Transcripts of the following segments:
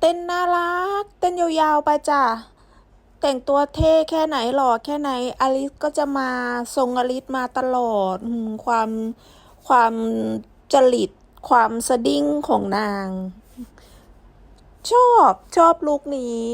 เต้นน่ารัก เต้นยาวๆไปจ้ะแต่งตัวเท่แค่ไหนหล่อแค่ไหนอลิสก็จะมาทรงอลิสมาตลอดความความจริตความสดิ้งของนาง ชอบชอบลุคนี้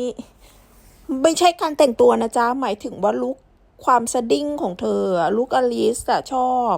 ไม่ใช่การแต่งตัวนะจ๊ะ หมายถึงว่าลุกความสดิ้งของเธอลุคอลิสอะชอบ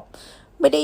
ไม่ได้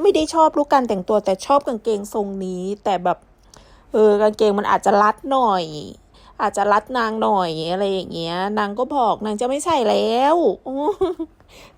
ไม่ได้ชอบลุกการแต่งตัวแต่ชอบกางเกงทรงนี้ แต่แบบ เออกางเกงมันอาจจะรัดหน่อย อาจจะรัดนางหน่อยอะไรอย่างเงี้ย นางก็บอกนางจะไม่ใส่แล้ว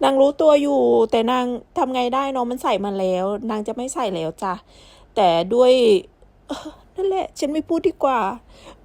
นางรู้ตัวอยู่ แต่นางทำไงได้น้องมันใส่มาแล้ว นางจะไม่ใส่แล้วจ้ะแต่ด้วยนั่นแหละ ฉันไม่พูดดีกว่า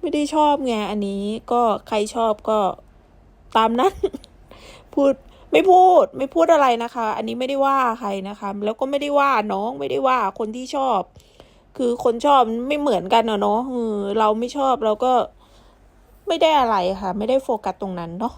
ไม่ได้ชอบไงอันนี้ก็ใครชอบก็ตามนั้น พูดไม่พูดไม่พูดอะไรนะคะ อันนี้ไม่ได้ว่าใครนะคะ แล้วก็ไม่ได้ว่าน้องไม่ได้ว่าคนที่ชอบ คือคนชอบไม่เหมือนกันเนาะเราไม่ชอบเราก็ไม่ได้อะไรค่ะ ไม่ได้โฟกัสตรงนั้นเนาะ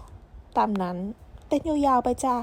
ตามนั้น เต้นยาวๆไปจ้า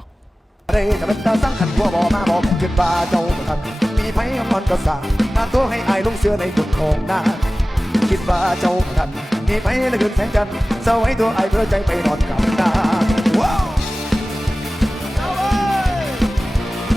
เร่จเป็นตาสังขันว่าบอมาบอกขึ้บาเจ้าทันมีไพ่ออนกระสามาตัวให้อายลงเสือในกุดของนาคิดว่าเจ้าทันมีไพ่ในคืนแสงจันทร์เจ้าตัวอายเพื่อใจไปนอนกับนาว้าว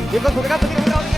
เดี๋ยวก็ถูกนะครับ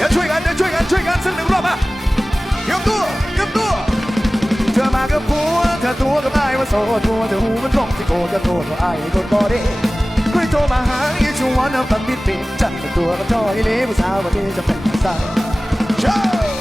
เดี๋ยวช่วยกันเดี๋ยวช่วยกันช่วยกันสักหนึ่งรอบอะเกือบตัวเกือบตัวเธอมากับผัเธอตัวกับนายว่าโสดเธอหูมันตรงที่โกรธกัโกรธว่าไอ้คนก็ดีใครโทรมาหาอีชวนเอาตัดมิดปิดจัดตัวกับจอยนี้ผู้สาววันนี้จะเป็นสาวโชว์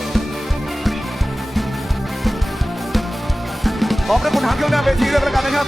ขอบพระคุณหางเครื่องหน้าเวทีด้วยประกันนะครับ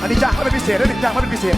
อันนี้จ้างมาเป็นพิเศษและหนึ่งจ้างมาเป็นพิเศษ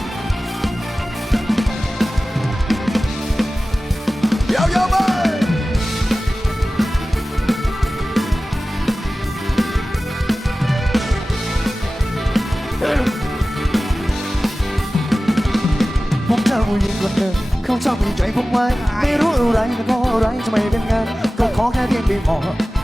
ผมเจอผู้หญิงคนหนึ่เขาชอบมีใจผมไว้ไม่รู้อะไรก็เพราะอะไรทำไมเป็นงานก็ขอแค่เพียงได้มอง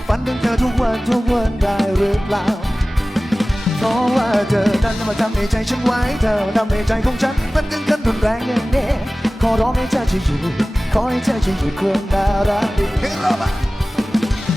ฝันถึงเธอทุกวันทุกวันได้หรือเปล่าเพราะว่าเธอนั้นมาทำในใจฉันไว้เธอทำในใจของฉันมันกันกันรุนแรงอย่างนี้ขอร้องให้เธอช่วยอยู่ขอให้เธอช่วยอยู่เครื่องดาราดีา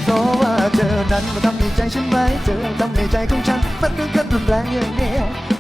เพราะว่าเธอนั้นมาทำในใจฉันไหมเธอทำในใจของฉัน มันดูกันรุนแรงอย่างนี้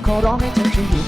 ขอร้องให้เธอช่วยหยุด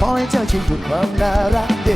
ขอให้เธอช่วยหยุดความน่ารักเด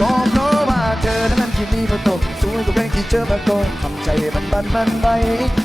ก็เพราะว่าเธอนั้นที่มีประตบสวยกว่าใครที่เจอมาก่อนทำใจมันบันบันไป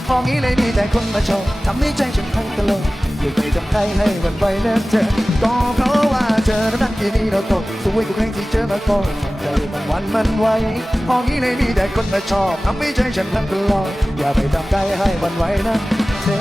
มองนี้เลยมีแต่คนมาชอบทำให้ใจฉันพังตลกอยู่าไปทำใครให้วันไหวนะเธอก็เพราะ ธอแล้วนั่งกินนี่เราตกสวยกูแาใครที่เจอมาก่อนใจมันวันมันไหวห้องนี้เลยมีแต่คนมาชอบทำให้ใจฉันนั้นตลอดอย่าไปทำใจให้มันไหวนะเธอ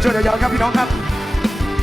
เชื่วยยาวครับพี่น้องครับ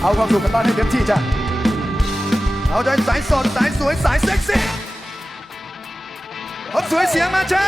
เอาความสุขกันบ้อนให้เต็มที่จ้ะ เอาใจสายสดสายสวยสายเซ็กซี่เอาสวยเสียงมาจ้า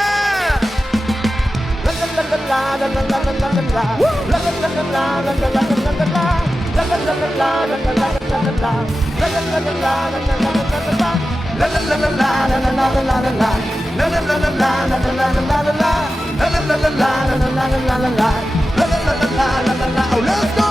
Oh, let's go!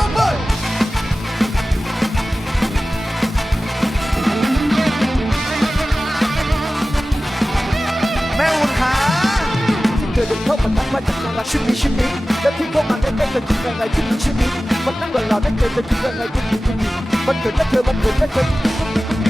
มาทักมาจากงานชิ้นนี้ชิ้นนี้แล้วที่เข้ามาได้ได้จะคิดยังไงชิ้นนี้ชิ้นนี้มันนั่งกับเราได้เกิดจะคิดยังไงชิ้นนี้ชิ้นนี้มันเกิดและเธอมันเกิดและเธอ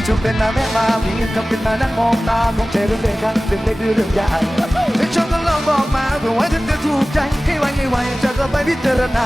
จะเป็นมาแม่มาวิ่งทำเป็นมานั่งมองตาคงใจเรื่องเด็กกันเรื่องเล็กหรือเรื่องใหญ่ให้ชมก็ลองบอกมาเพื่อไว้ถ้าจะถูกใจให้ไวให้ไวจะก็ไปพิจารณา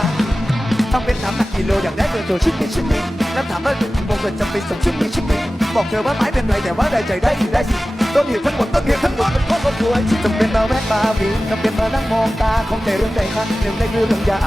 ทำเป็นถามหนักกิโลอย่างได้เกิดตัวชิ้นนี้ชิ้นนี้แล้วถามว่าถึงโมงเกิดจะไปส่งชิ้นนี้ชิ้นนี้บอกเธอว่าไม่เป็นไรแต่ว่าได้ใจได้สิได้สิต้นเหตุทั้งหมดต้นเหตุทั้งหมดเป็นเพราะครอบครัวชิ้นจะเป็นมาาวิ่งทำเป็นมานั่งมองตาคงใจเรื่องใดครับเรื่องใดคือเรื่องใหญ่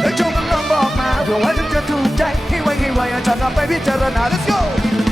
ให้ชมก็ลองบอกมาเพื่อว่าฉันจะถูกใจให้ไวให้ไวจะก็ไปพิจารณา let's go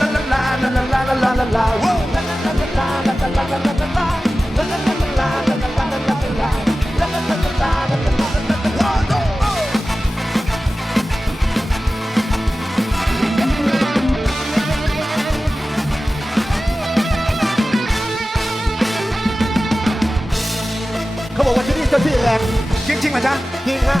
าที่นี่เจ้าที่แรงจริงจริงเหรอจ๊ะจริงนะ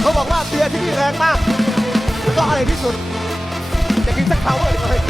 เขาบอกว่าเบียร์ที่นี่แรงมากแล้วก็อะไรที่สุดจะกินสักเท้าเลยเลย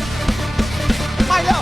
ไม่แล้ว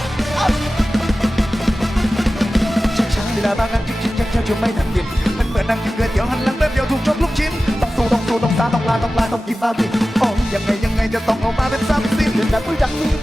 เวลาบางครั้งจริงๆฉันแค่จะไม่ทันกินมันเหมือนนั่งกินเกลือเดี๋ยวหันหลังเดียวถูกชกลูกชิ้นต้องสู้ต้องสู้ต้องตาต้องลาต้องลาต้องกินบาร์บีโอ้ยังไงยังไงจะต้องเอามาเป็นซ้ำสิ้นเดือดแบบผู้จักร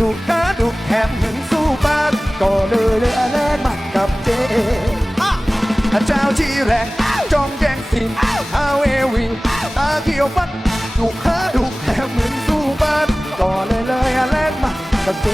ดดุกาดุแถมหึงสู้บาดก็เลยเลยแลกบัดกับเจเจ้าที่แรกจงแย่งสิทธิ์ฮาเววีตาเกียวบัดดุกาดุแถมหึงสู้บาดก็เลยเลยแลกบัดกับเจ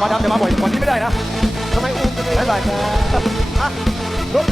มาดำแต่มาบ่อยกว่านี้ไม่ได้นะทำไมอุ้มกันเลยบ๊ายบายครับอะอุ้ม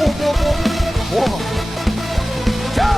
อุ้มอุ้มโอ้เจ้า